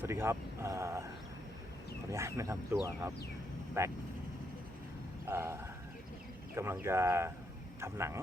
สวัสดีครับอขออนุญาตแนะนำตัวครับแบ็คอ่ากำลังจะทำหนัง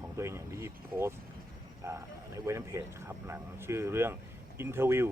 ของตัวเองอย่างที่โพสต์ในเว็บเพจครับหนังชื่อเรื่อง Interview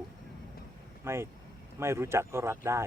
ไม่ไม่รู้จักก็รักได้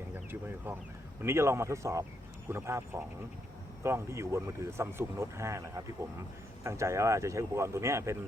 ยังจำชื่อไม่ได้คล่องวันนี้จะลองมาทดสอบคุณภาพของกล้องที่อยู่บนมือถือ Samsung Note 5 นะครับ ที่ผมตั้งใจว่าจะใช้อุปกรณ์ตัวนี้เป็น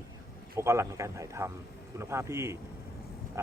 อุปกรณ์หลักในการถ่ายทำคุณภาพที่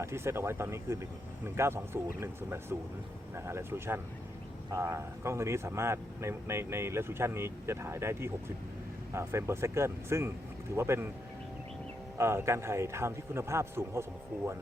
ที่เซตเอาไว้ตอนนี้คือ 1 1920 1080นะฮะ resolution อ่ากล้องตัวนี้สามารถในในใน resolution นี้จะถ่ายได้ที่ 60อ่า frame per second ซึ่งถือว่าเป็นเอ่อการถ่ายทำที่คุณภาพสูงพอสมควร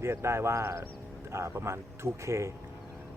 เรียกได้ว่าอ่าประมาณ 2K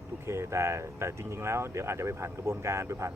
2K แต่แต่จริง ๆ แล้วเดี๋ยวอาจจะไปผ่านกระบวนการไปผ่าน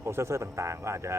โปรเซสเซอร์ต่าง ๆ ก็อาจจะ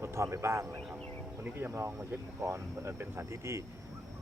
ลดทอนไปบ้างนะครับ วันนี้ก็จะลองมาเช็คอุปกรณ์เอ่อเป็นสถานที่ที่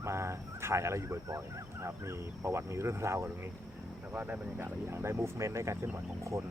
มาถ่ายอะไรอยู่บ่อยๆนะครับมีประวัติมีเรื่องราวกันตรงนี้ แล้วก็ได้บรรยากาศหลายอย่างได้ movement ได้การเคลื่อนไหวของคน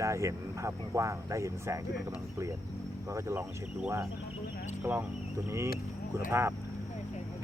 ได้เห็นภาพกว้างๆได้เห็นแสงที่มันกำลังเปลี่ยนก็จะลองเช็คดูว่ากล้องตัวนี้คุณภาพ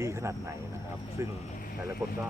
ดีขนาดไหนนะครับ ซึ่งหลายๆคนก็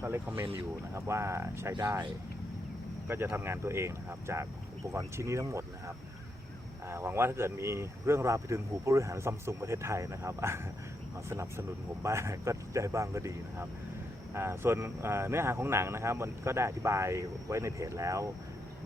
ก็เลคคอมเมนต์อยู่นะครับว่าใช้ได้ก็จะทำงานตัวเองนะครับ จากอุปกรณ์ชิ้นนี้ทั้งหมดนะครับหวังว่าถ้าเกิดมีเรื่องราวไปถึงหูผู้บริหารซัมซุงประเทศไทยนะครับ สนับสนุนผมบ้างก็ได้บ้างก็ดีนะครับส่วนเนื้อหาของหนังนะครับมันก็ได้อธิบายไว้ในเพจแล้ว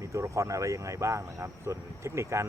มีตัวละครอะไรยังไงบ้างนะครับ ส่วนเทคนิคการ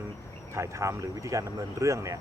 ถ่ายทำหรือวิธีการดำเนินเรื่องเนี่ย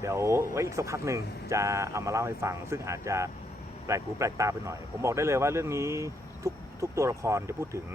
เดี๋ยวไว้อีกสักพักหนึ่งจะเอามาเล่าให้ฟัง ซึ่งอาจจะแปลกหูแปลกตาไปหน่อย ผมบอกได้เลยว่าเรื่องนี้ทุกทุกตัวละครจะพูดถึง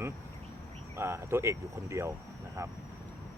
ตัวเอกอยู่คนเดียวนะครับ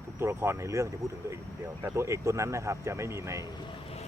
ทุกตัวละครในเรื่องจะพูดถึงตัวเอกอยู่คนเดียว แต่ตัวเอกตัวนั้นนะครับจะไม่มีใน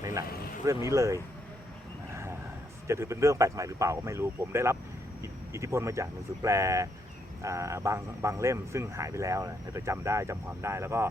ในหนังเรื่องนี้เลย จะถือเป็นเรื่องแปลกใหม่หรือเปล่าก็ไม่รู้ ผมได้รับอิทธิพลมาจากหนังสือแปลบางบางเล่มซึ่งหายไปแล้วนะแต่จำได้จำความได้ แล้วก็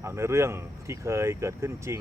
เอาเนื้อเรื่องที่เคยเกิดขึ้นจริง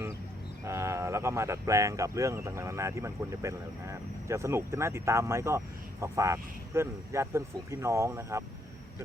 แล้วก็มาดัดแปลงกับเรื่องต่างๆนานาที่มันควรจะเป็นอะไรนะจะสนุกจะน่าติดตามไหมก็ฝากฝากเพื่อนญาติเพื่อนฝูงพี่น้องนะครับ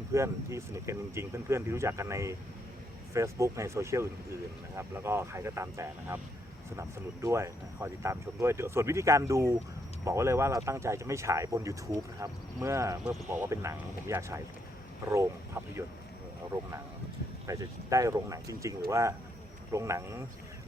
เพื่อนๆที่สนิทกันจริง ๆ เพื่อนๆที่รู้จักกันใน Facebook ในโซเชียลอื่นๆนะครับแล้วก็ใครก็ตามแต่นะครับ สนับสนุนด้วยนะคอยติดตามชมด้วยส่วนวิธีการดู บอกไว้เลยว่าเราตั้งใจจะไม่ฉายบน YouTube นะครับ เมื่อเมื่อผมบอกว่าเป็นหนัง ผมอยากฉายโรงภาพยนตร์โรงหนัง แต่จะได้โรงหนังจริง ๆ หรือว่าโรงหนัง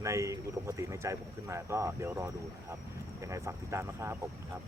ในอุดมคติในใจผมขึ้นมาก็เดี๋ยวรอดูนะครับ ยังไงฝากติดตามนะครับผมครับ